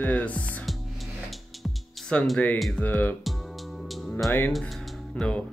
is Sunday the 9th. No.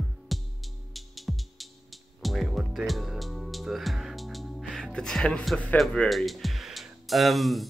Wait, what date is it? The the 10th of February. Um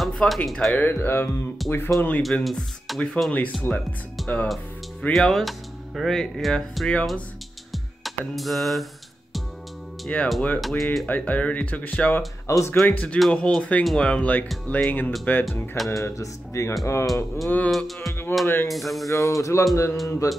I'm fucking tired. Um we've only been we've only slept uh 3 hours, right? Yeah, 3 hours. And uh yeah, we I, I already took a shower. I was going to do a whole thing where I'm like laying in the bed and kind of just being like, oh, uh, good morning, time to go to London, but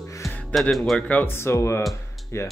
that didn't work out. So uh, yeah,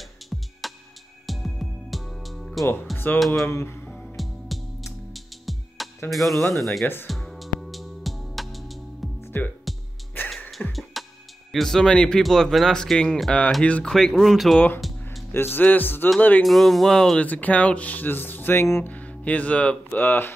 cool. So um, time to go to London, I guess. Let's do it. Because so many people have been asking, uh, here's a quick room tour. Is this the living room? Wow, there's a couch, this thing. Here's a uh,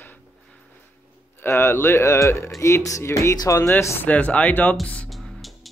uh, li- uh, eat. You eat on this. There's iDubbbz.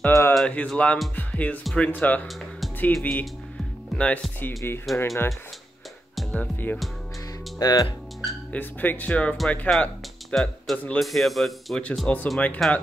Uh, his lamp, his printer, TV. Nice TV, very nice. I love you. Uh, this picture of my cat that doesn't live here, but which is also my cat.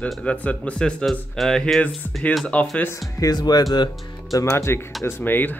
Th- that's at my sister's. Uh, here's his office. Here's where the the magic is made.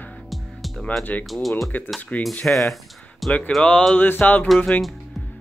The magic. Ooh, look at this green chair. Look at all this soundproofing.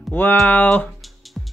Wow.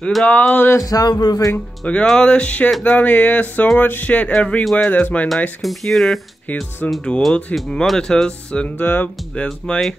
Look at all this soundproofing. Look at all this shit down here. So much shit everywhere. There's my nice computer. Here's some dual monitors. And uh, there's my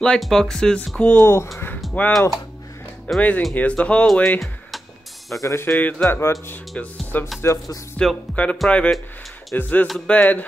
light boxes. Cool. Wow. Amazing. Here's the hallway. Not gonna show you that much because some stuff is still kind of private. Is this the bed?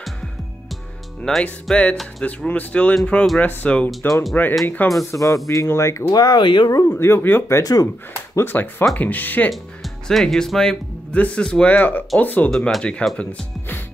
Nice bed. This room is still in progress, so don't write any comments about being like, "Wow, your room, your your bedroom looks like fucking shit." So yeah, here's my. This is where also the magic happens,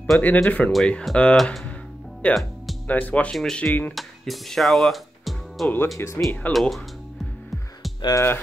but in a different way. Uh, yeah, nice washing machine. Here's my shower. Oh, look, here's me. Hello. Uh,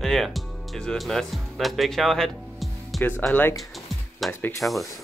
and yeah, is a nice, nice big shower head because I like nice big showers.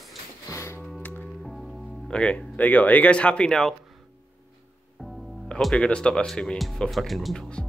Okay, there you go. Are you guys happy now? I hope you're gonna stop asking me for fucking room tours.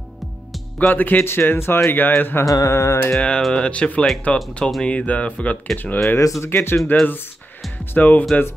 Got the kitchen. Sorry, guys. yeah, uh, Chip Flake told, told me that I forgot the kitchen. This is the kitchen. There's stove. There's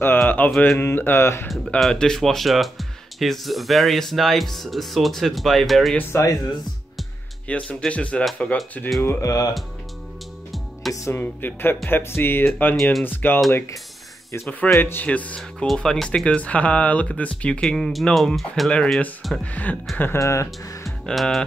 uh, oven. Uh, uh, dishwasher. Here's various knives sorted by various sizes. Here's some dishes that I forgot to do. Some pe- Pepsi, onions, garlic. Here's my fridge. Here's cool, funny stickers. Haha! look at this puking gnome. Hilarious. uh, uh,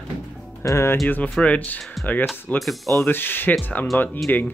here's my fridge. I guess look at all this shit I'm not eating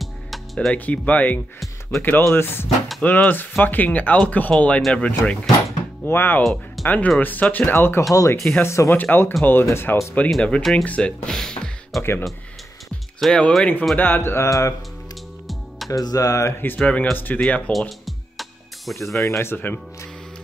that I keep buying. Look at all this. Look at all this fucking alcohol I never drink. Wow, Andrew is such an alcoholic. He has so much alcohol in his house, but he never drinks it. Okay, I'm done. So yeah, we're waiting for my dad, because uh, he's driving us to the airport, which is very nice of him.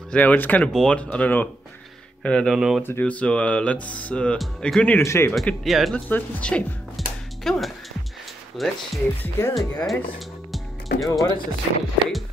So yeah, we're just kind of bored. I don't know, kind of don't know what to do. So uh, let's. Uh, I could need a shave. I could. Yeah, let's let's, let's shave. Come on, let's shave together, guys. You ever wanted to see me shave?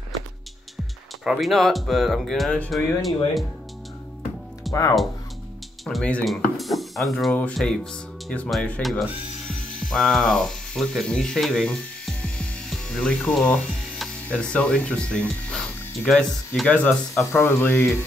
Probably not, but I'm gonna show you anyway. Wow, amazing. Andro shaves. Here's my shaver. Wow, look at me shaving. Really cool. That is so interesting. You guys, you guys are, are probably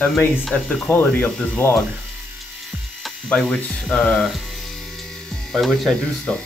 amazed at the quality of this vlog. By which, uh, by which I do stuff.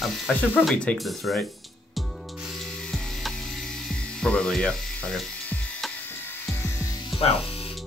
I, I should probably take this, right? Probably, yeah. Okay. Wow.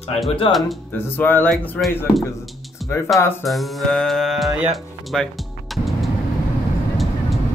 And we're done. This is why I like this razor, because it's very fast and uh, yeah, bye.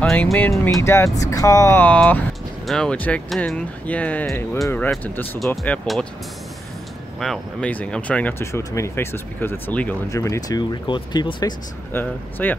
I'm in me dad's car. Now we're checked in. Yay, we arrived in Düsseldorf airport. Wow, amazing. I'm trying not to show too many faces because it's illegal in Germany to record people's faces. Uh, so yeah,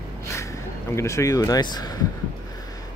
I'm gonna show you a nice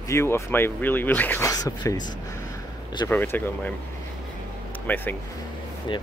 view of my really, really close-up face. I should probably take on my my thing. Yeah.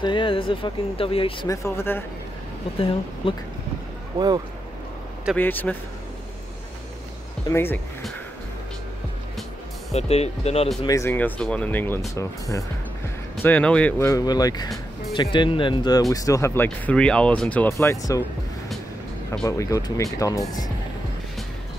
So yeah, there's a fucking WH Smith over there. What the hell? Look. Whoa. WH Smith. Amazing. But they they're not as amazing as the one in England, so yeah. So yeah, now we we're, we're like checked in, and uh, we still have like three hours until our flight. So How about we go to McDonald's?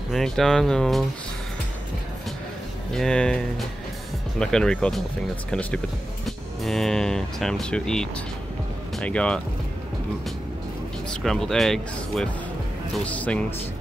McDonald's. Yay. I'm not gonna record the whole thing, that's kind of stupid. Yeah, time to eat. I got scrambled eggs with those things.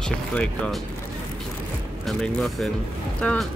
Flake got a McMuffin. Don't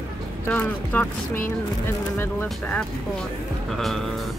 don't dox me in, in the middle of the airport. Uh,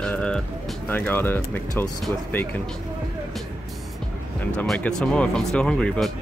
uh, I got a McToast with bacon. And I might get some more if I'm still hungry, but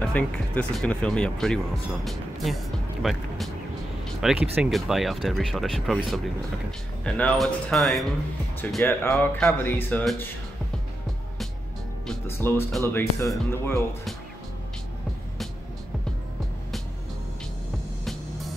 I think this is gonna fill me up pretty well, so yeah, goodbye. But I keep saying goodbye after every shot, I should probably stop doing that, okay. And now it's time to get our cavity search with the slowest elevator in the world.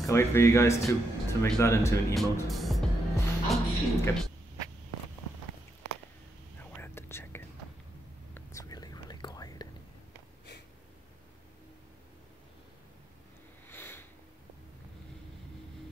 Can't wait for you guys to, to make that into an emote. Okay. Now we're at the check-in. It's really, really quiet in here.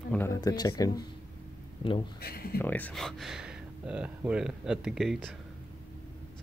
We're not at the check-in. No, no ASMR. Uh, we're at the gate.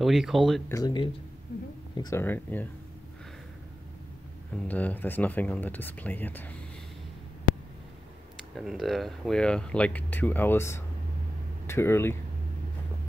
So what do you call it? Is it gate? I think so, right? Yeah. And uh, there's nothing on the display yet. And uh, we're like two hours too early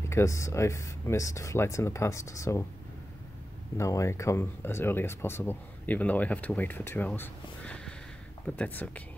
because I've missed flights in the past, so now I come as early as possible, even though I have to wait for two hours. But that's okay.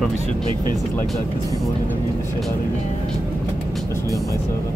Probably shouldn't make faces like that because people are gonna meme the shit out of you. Especially on my server.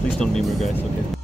Please don't meme guys, okay?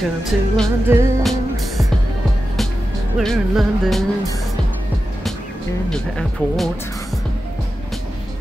Welcome to London. We're in London. In the airport.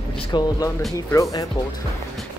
Which is called London Heathrow Airport.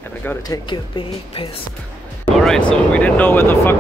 And I gotta take a big piss. Alright, so we didn't know where the fuck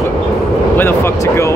where the fuck to go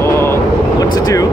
or what to do.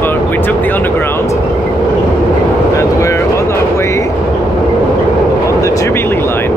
But we took the underground and we're on our way on the Jubilee line.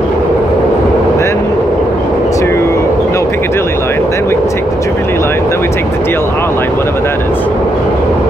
Then to no Piccadilly line. Then we take the Jubilee line. Then we take the DLR line, whatever that is.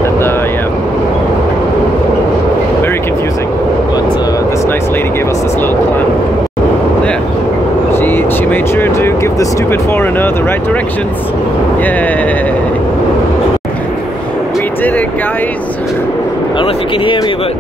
And uh, yeah, very confusing. But uh, this nice lady gave us this little plan. Yeah, she she made sure to give the stupid foreigner the right directions. Yay! We did it, guys. I don't know if you can hear me, but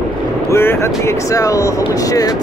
we're at the Excel. Holy shit!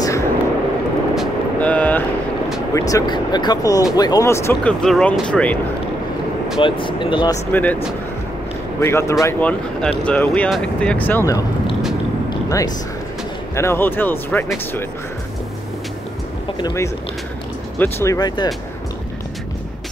Uh, we took a couple, we almost took the wrong train, but in the last minute we got the right one and uh, we are at the Excel now. Nice. And our hotel is right next to it. Fucking amazing. Literally right there.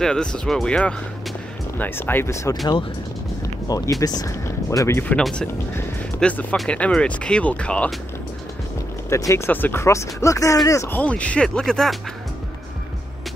So yeah, this is where we are. Nice Ibis Hotel. Or Ibis, whatever you pronounce it. This is the fucking Emirates cable car that takes us across. Look, there it is! Holy shit, look at that!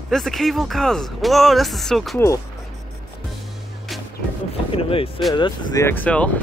There's the cable cars! Whoa, this is so cool! I'm fucking amazed. Yeah, this is the ExCeL.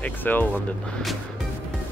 ExCeL London.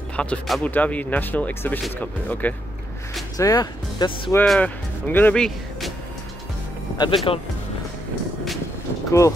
Part of Abu Dhabi National Exhibitions Company, okay. So yeah, that's where I'm gonna be. At VidCon. Cool.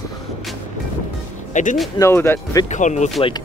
I didn't know that VidCon was like...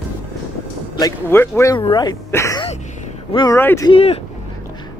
Like, we're, we're right. we're right here.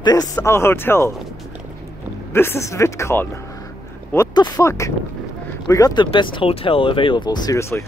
This our hotel. This is VidCon. What the fuck? We got the best hotel available, seriously.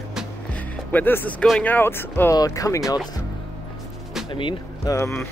When this is going out, or uh, coming out, I mean, um,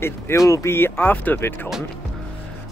it, it will be after VidCon,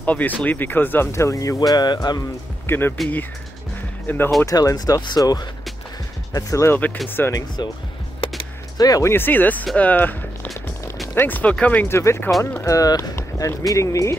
obviously, because I'm telling you where I'm gonna be in the hotel and stuff, so that's a little bit concerning, so So yeah, when you see this, uh, thanks for coming to VidCon uh, and meeting me.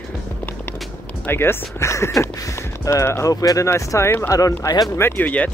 I guess. uh, I hope we had a nice time. I don't. I haven't met you yet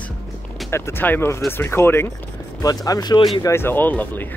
at the time of this recording, but I'm sure you guys are all lovely.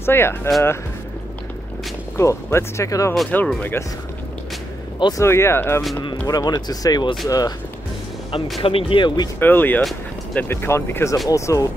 So yeah, uh, cool. Let's check out our hotel room, I guess. Also, yeah, um, what I wanted to say was uh, I'm coming here a week earlier than VidCon because I'm also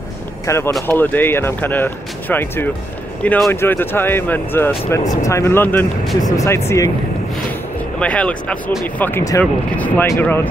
kind of on a holiday and I'm kind of trying to, you know, enjoy the time and uh, spend some time in London, do some sightseeing. And my hair looks absolutely fucking terrible, it keeps flying around.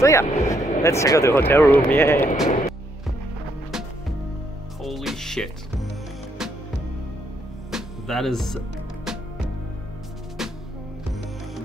So yeah, let's check out the hotel room, yeah. Holy shit. That is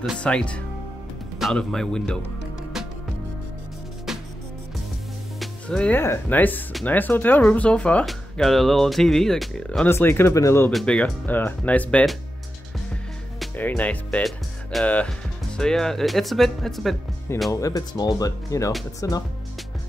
the sight out of my window. So yeah, nice, nice hotel room so far. Got a little TV. Like, honestly, it could have been a little bit bigger. Uh, nice bed. Very nice bed. Uh, so yeah, it's a bit, it's a bit, you know, a bit small, but you know, it's enough.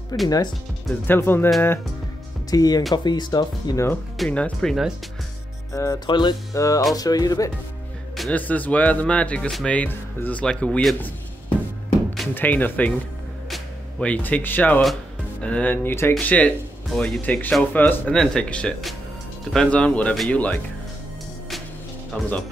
Pretty nice. There's a telephone there, tea and coffee stuff. You know, pretty nice, pretty nice. Uh, toilet. Uh, I'll show you in a bit. This is where the magic is made. This is like a weird container thing where you take shower and then you take shit, or you take shower first and then take a shit. Depends on whatever you like. Thumbs up.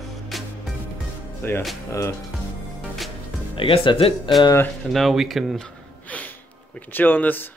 So yeah, uh, I guess that's it. Uh, and now we can we can chill in this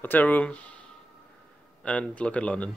hotel room and look at London.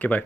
Goodbye.